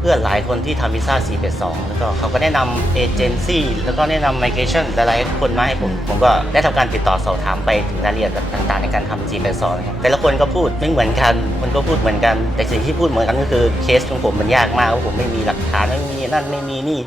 เพื่อนหลายคนที่ทำวีซ่า 482 แล้วก็เขาก็แนะนำเอเจนซี่แล้วก็แนะนำ migration หลายๆคนมาให้ผม ผมก็ได้ทำการติดต่อสอบถามไปถึงรายละเอียดต่างๆ ในการทำ482 นะครับแต่ละคนก็พูดไม่เหมือนกันคนก็พูดเหมือนกัน แต่สิ่งที่พูดเหมือนกันก็คือเคสของผมมันยากมากเพราผมไม่มีหลักฐานไม่มีนั่นไม่มีนี่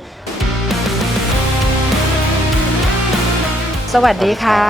สวัสดีค่ะ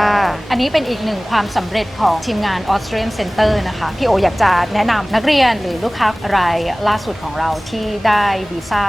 อันนี้เป็นอีกหนึ่งความสำเร็จของทีมงาน Austrian Center นะคะ พี่โออยากจะแนะนำนักเรียนหรือลูกค้ารายล่าสุดของเราที่ได้วีซ่า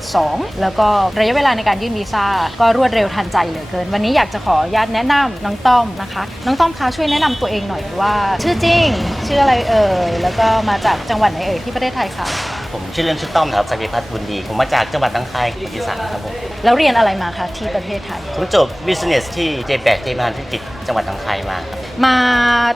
482 แล้วก็ระยะเวลาในการยื่นวีซ่าก็รวดเร็วทันใจเหลือเกิน วันนี้อยากจะขออนุญาตแนะนำน้องต้อมนะคะ น้องต้อมคะช่วยแนะนำตัวเองหน่อยว่า ชื่อจริง ชื่ออะไรเอ่ย แล้วก็มาจากจังหวัดไหนเอ่ยที่ประเทศไทยค่ะ ผมชื่อเล่นชื่อต้อมนะครับสักดิ์พัฒน์บุญดี ผมมาจากจังหวัดหนองคายอีสานครับผมแล้วเรียนอะไรมาคะที่ประเทศไทย ผมจบ business ที่ J8 เทมานธุรกิจจังหวัดหนองคายมาครับมา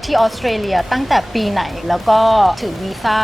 ที่ออสเตรเลียตั้งแต่ปีไหนแล้วก็ถือวีซ่า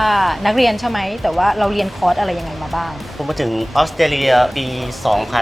นักเรียนใช่ไหมแต่ว่าเราเรียนคอร์สอะไรยังไงมาบ้าง ผมมาถึงออสเตรเลียปี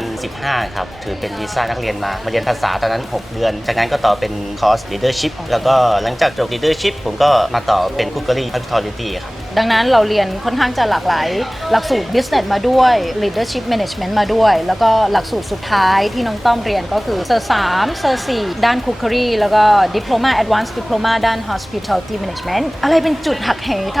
2015 ครับ ถือเป็นวีซ่านักเรียนมา มาเรียนภาษาตอนนั้น 6 เดือน จากนั้นก็ต่อเป็นคอร์ส leadership แล้วก็หลังจากจบ leadership ผมก็มาต่อเป็น cookery hospitality ครับ ดังนั้นเราเรียนค่อนข้างจะหลากหลาย หลักสูตร business มาด้วย leadership management มาด้วย แล้วก็หลักสูตรสุดท้ายที่น้องต้อมเรียนก็คือเซอร์สามเซอร์สี่ด้าน cookery แล้วก็ diploma advanced diploma ด้าน hospitality management อะไรเป็นจุดหักเหท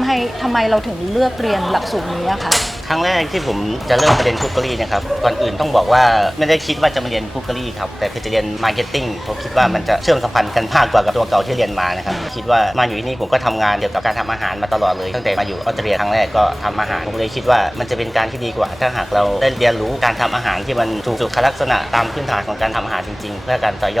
ำให้ทำไมเราถึงเลือกเรียนหลักสูตรนี้อะคะ ครั้งแรกที่ผมจะเริ่มมาเรียนคุกเกอรี่นะครับก่อนอื่นต้องบอกว่าไม่ได้คิดว่าจะมาเรียนคุกเกอรี่ครับแต่คือจะเรียนมาร์เก็ตติ้งผมคิดว่ามันจะเชื่อมสัมพันธ์กันมากกว่ากับตัวเก่าที่เรียนมานะครับคิดว่ามาอยู่ที่นี่ผมก็ทำงานเกี่ยวกับการทำอาหารมาตลอดเลย ตั้งแต่มาอยู่ออสเตรเลียครั้งแรกก็ทำอาหารผมเลยคิดว่ามันจะเป็นการที่ดีกว่า ถ้าหากเราได้เรียนรู้การทำอาหารที่มันถูกสุขลักษณะตามพื้นฐานของการทำอาหารจริงๆ เพื่อการต่อย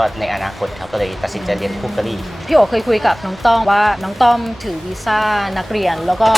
อดในอนาคตครับก็เลยตัดสินใจเรียนคุกเกอรี่พี่โอเคยคุยกับน้องต้อมว่าน้องต้อมถือวีซ่านักเรียนแล้วก็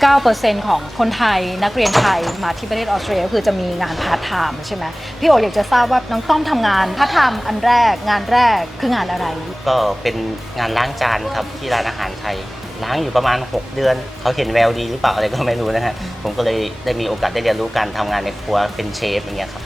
99%ของคนไทยนักเรียนไทยมาที่ประเทศออสเตรเลียก็คือจะมีงานพาร์ทไทม์ใช่ไหมพี่โออยากจะทราบว่าน้องต้อมทำงานพาร์ทไทม์อันแรกงานแรกคืองานอะไร ก็เป็นงานล้างจานครับที่ร้านอาหารไทย ล้างอยู่ประมาณ 6 เดือน เขาเห็นแววดีหรือเปล่าอะไรก็ไม่รู้นะฮะผมก็เลยได้มีโอกาสได้เรียนรู้การทำงานในครัวเป็นเชฟอย่างเงี้ยครับ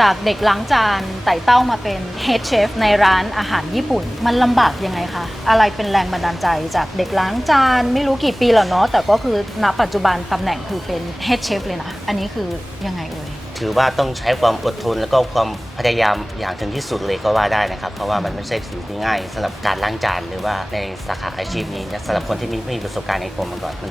จากเด็กล้างจานไต่เต้ามาเป็นเฮดเชฟในร้านอาหารญี่ปุ่น มันลำบากยังไงคะอะไรเป็นแรงบันดาลใจจากเด็กล้างจาน ไม่รู้กี่ปีแล้วเนาะแต่ก็คือณปัจจุบันตำแหน่งคือเป็นเฮดเชฟเลยนะ อันนี้คือยังไงเอ่ย ถือว่าต้องใช้ความอดทนแล้วก็ความพยายามอย่างถึงที่สุดเลยก็ว่าได้นะครับ เพราะว่ามันไม่ใช่สิ่งที่ง่ายสำหรับการล้างจานหรือว่าในสาขาอาชีพนี้นะสำหรับคนที่ไม่ม่มีประสบการณ์ในกรมมาก่อนมัน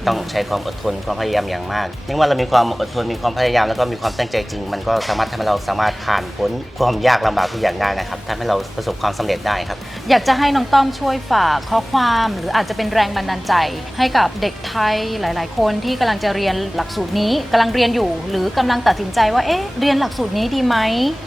ต้องใช้ความอดทนความพยายามอย่างมากเนื่องว่าเรามีความอดทนมีความพยายามแล้วก็มีความตั้งใจจริง มันก็สามารถทำให้เราสามารถผ่านพ้นความยากลำบากทุกอย่างได้นะครับทำให้เราประสบความสำเร็จได้ครับ อยากจะให้น้องต้อมช่วยฝากข้อความหรืออาจจะเป็นแรงบันดาลใจ ให้กับเด็กไทยหลาย ๆ คนที่กำลังจะเรียนหลักสูตรนี้กำลังเรียนอยู่ หรือกำลังตัดสินใจว่าเอ๊ะเรียนหลักสูตรนี้ดีไหม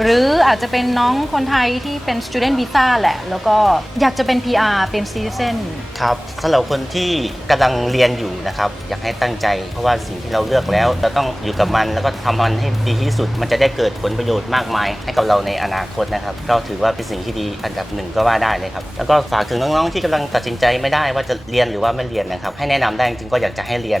หรืออาจจะเป็นน้องคนไทยที่เป็น student visa แหละ แล้วก็อยากจะเป็น PR เป็น citizen ครับสำหรับคนที่กำลังเรียนอยู่นะครับ อยากให้ตั้งใจเพราะว่าสิ่งที่เราเลือกแล้วเราต้องอยู่กับมันแล้วก็ทำมันให้ดีที่สุด มันจะได้เกิดผลประโยชน์มากมาย ให้กับเราในอนาคตนะครับ ก็ถือว่าเป็นสิ่งที่ดีอันดับหนึ่งก็ว่าได้เลยครับ แล้วก็ฝากถึงน้องๆที่กำลังตัดสินใจไม่ได้ว่าจะเรียนหรือว่าไม่เรียนนะครับ ให้แนะนำได้จริงๆก็อยากจะให้เรียน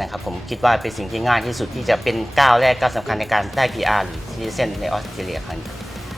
นะครับ ผมคิดว่าเป็นสิ่งที่ง่ายที่สุดที่จะเป็นก้าวแรกก้าวสำคัญในการได้ PR หรือ Citizen ในออสเตรเลียครั้งนี้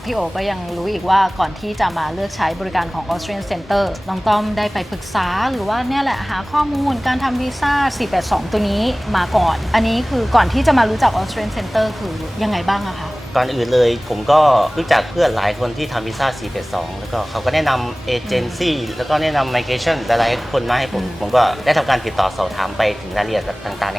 พี่โอก็ยังรู้อีกว่าก่อนที่จะมาเลือกใช้บริการของ Austrian Center น้องต้อมได้ไปปรึกษาหรือว่าเนี่ยแหละหาข้อมูลการทำวีซ่า 482 ตัวนี้มาก่อน อันนี้คือก่อนที่จะมารู้จัก Austrian Center คือยังไงบ้างอะคะ ก่อนอื่นเลยผมก็รู้จักเพื่อนหลายคนที่ทำวีซ่า482แล้วก็เขาก็แนะนำเอเจนซี่แล้วก็แนะนำ migration หลายๆคนมาให้ผม ผมก็ได้ทำการติดต่อสอบถามไปถึงรายละเอียดต่างๆ ใน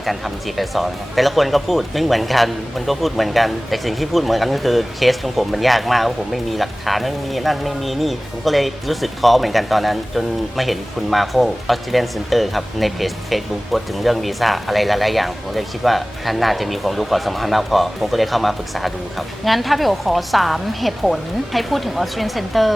การทำ 482 นะครับแต่ละคนก็พูดไม่เหมือนกันคนก็พูดเหมือนกัน แต่สิ่งที่พูดเหมือนกันก็คือเคสของผมมันยากมากว่าผมไม่มีหลักฐานไม่มีนั่นไม่มีนี่ ผมก็เลยรู้สึกท้อเหมือนกันตอนนั้น จนมาเห็นคุณมาโคออสเตรเลียนเซ็นเตอร์ครับในเพจ Facebook โพสต์ถึงเรื่องวีซ่าอะไรหลายๆอย่าง ผมเลยคิดว่าท่านน่าจะมีความรู้ความสามารถมากพอผมก็เลยเข้ามาปรึกษาดูครับงั้นถ้าพี่โอขอ 3 เหตุผลให้พูดถึง Austrian Center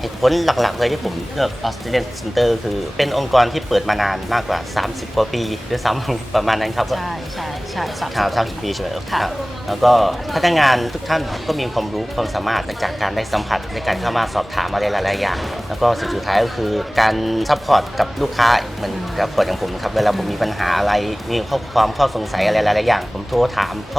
เหตุผลหลักๆ เลยที่ผมเลือก Australian Center คือเป็นองค์กรที่เปิดมานานมากกว่า 30 กว่าปีหรือซ้ำ ประมาณนั้นครับ ใช่ใช่ใช่สามครับ30ปีใช่ไหมครับค่ะครับแล้วก็พนักงานทุกท่านก็มีความรู้ความสามารถจากการได้สัมผัสในการเข้ามาสอบถามอะไรหลายๆอย่าง แล้วก็สิ่งสุดท้ายก็คือการซัพพอร์ตกับลูกค้าเหมือนกับพอร์ตอย่างผมครับเวลาผมมีปัญหาอะไรมีข้อความข้อสงสัยอะไรหลายๆอย่าง ผมโทรถามข้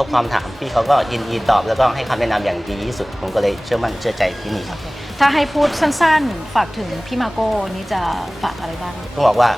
อความถามพี่เขาก็ยินดีตอบแล้วก็ให้คำแนะนำอย่างดีที่สุดผมก็เลยเชื่อมั่นเชื่อใจที่นี่ครับถ้าให้พูดสั้นๆ ฝากถึงพี่มาโก้นี่จะฝากอะไรบ้าง ต้องบอกว่า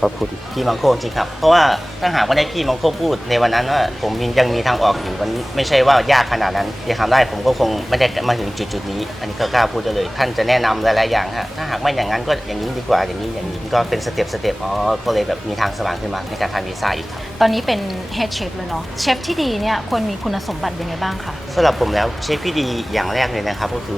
ขอบคุณพี่มังโคจริงครับ เพราะว่าถ้าหากว่าได้พี่มังโคพูดในวันนั้นว่าผมยังมีทางออกอยู่มันไม่ใช่ว่ายากขนาดนั้นจะทำได้ผมก็คงไม่ได้มาถึงจุดๆนี้ อันนี้ก็กล้าพูดได้เลย ท่านจะแนะนำหลายๆอย่างฮะถ้าหากไม่อย่างนั้นก็อย่างนี้ดีกว่าอย่างนี้อย่างนี้ก็เป็นสเต็ปสเต็ปอ๋อก็เลยแบบมีทางสว่างขึ้นมาในการทำวีซ่าอีกครับตอนนี้เป็น head chef เลยเนาะเชฟที่ดีเนี่ยควรมีคุณสมบัติยังไงบ้างคะสำหรับผมแล้วเชฟที่ดีอย่างแรกเลยนะครับก็คื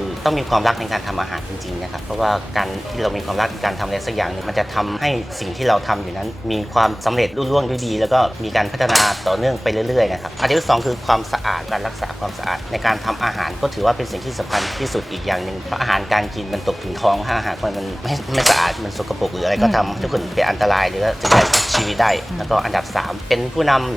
อต้องมีความรักในการทำอาหารจริงๆนะครับเพราะว่าการที่เรามีความรักในการทำอะไรสักอย่างหนึงมันจะทำให้สิ่งที่เราทำอยู่นั้น มีความสำเร็จรุ่ร่วงด้วยดี แล้วก็มีการพัฒนาต่อเนื่องไปเรื่อยๆนะครับอันที่สองคือความสะอาดการรักษาความสะอาด ในการทำอาหารก็ถือว่าเป็นสิ่งที่สำคัญที่สุดอีกอย่างหนึ่งเพราะอาหารการกินมันตกถึงท้องถ้าหากว่ามันไม่ไม่สะอาดมันสกปรกหรืออะไรก็ทำให้ทุกคนเป็นอันตรายหรือว่าถึงแก่ชีวิตได้แล้วก็อันดับสามเป็นผู้นำห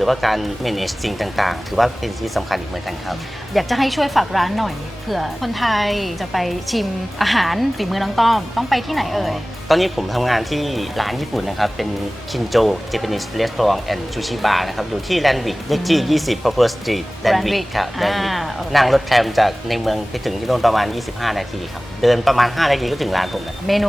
รือว่าการ manage สิ่งต่างๆ ถือว่าเป็นสิ่งที่สำคัญอีกเหมือนกันครับ อยากจะให้ช่วยฝากร้านหน่อยเผื่อคนไทยจะไปชิมอาหารฝีมือน้องต้อม ต้องไปที่ไหนเอ่ยตอนนี้ผมทำงานที่ร้านญี่ปุ่นนะครับเป็นคินโจ Japanese Restaurant and Sushi Bar นะครับอยู่ที่แลนด์วิกเลขที่ 20 Purple Street แลนด์วิ Randwick กครับอ่า Randwick โอเค นั่งรถแทรมจากในเมืองไปถึงที่โน่นประมาณ 25 นาทีครับ เดินประมาณ 5 นาทีก็ถึงร้านผมแล้วเมนู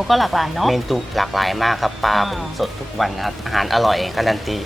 ก็หลากหลายเนาะ เมนูหลากหลายมากครับปลาอ่า ผมสดทุกวันนะครับอาหารอร่อยการันตี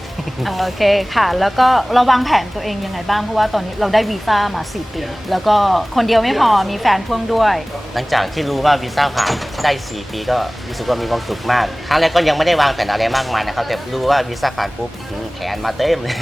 โอเคค่ะ แล้วก็เราวางแผนตัวเองยังไงบ้าง เพราะว่าตอนนี้เราได้วีซ่ามา 4 ปี แล้วก็คนเดียวไม่พอมีแฟนพ่วงด้วย หลังจากที่รู้ว่าวีซ่าผ่านได้ 4 ปีก็รู้สึกว่ามีความสุขมาก ครั้งแรกก็ยังไม่ได้วางแผนอะไรมากมายนะครับ แต่รู้ว่าวีซ่าผ่านปุ๊บแขนมาเต็มเลย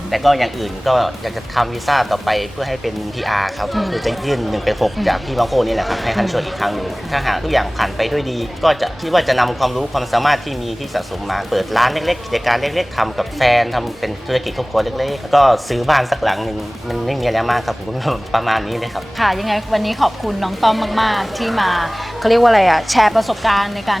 แต่ก็อย่างอื่นก็อยากจะทำวีซ่าต่อไปเพื่อให้เป็น PR ครับอืมคือจะยื่น1เป็น6จากพี่มาโคนี่แหละครับให้ท่านช่วยอีกครั้งหนึ่งถ้าหากทุกอย่างผ่านไปด้วยดี ก็จะคิดว่าจะนำความรู้ความสามารถที่มีที่สะสมมาเปิดร้านเล็กๆกิจการเล็กๆทำกับแฟนทำเป็นธุรกิจครอบครัวเล็กๆแล้วก็ซื้อบ้านสักหลังหนึ่งมันไม่มีอะไรมากครับผมก็ประมาณนี้เลยครับ ค่ะยังไงวันนี้ขอบคุณน้องต้อมมาก ๆ ที่มาเขาเรียกว่าอะไรอะแชร์ประสบการณ์ในการ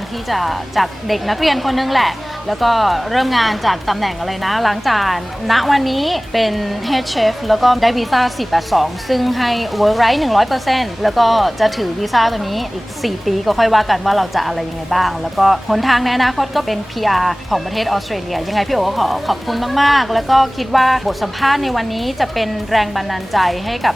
ที่จะจากเด็กนักเรียนคนนึงแหละ แล้วก็เริ่มงานจากตำแหน่งอะไรนะล้างจานณวันนี้เป็น head chef แล้วก็ได้วีซ่า 482 ซึ่งให้ work right 100%แล้วก็จะถือวีซ่าตัวนี้อีก 4 ปีก็ค่อยว่ากันว่าเราจะอะไรยังไงบ้าง แล้วก็หนทางในอนาคตก็เป็น PR ของประเทศออสเตรเลีย ยังไงพี่โอก็ขอขอบคุณมาก ๆ แล้วก็คิดว่าบทสัมภาษณ์ในวันนี้จะเป็นแรงบันดาลใจให้กับ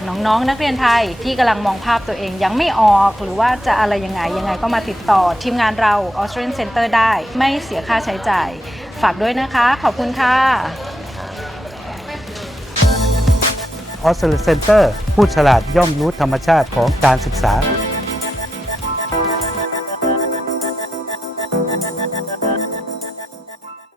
น้อง ๆ นักเรียนไทย ที่กำลังมองภาพตัวเองยังไม่ออก หรือว่าจะอะไรยังไงยังไงก็มาติดต่อทีมงานเรา Australian Center ได้ ไม่เสียค่าใช้จ่าย ฝากด้วยนะคะ ขอบคุณค่ะ ออสเตรเลียเซ็นเตอร์ผู้ฉลาดย่อมรู้ธรรมชาติของการศึกษา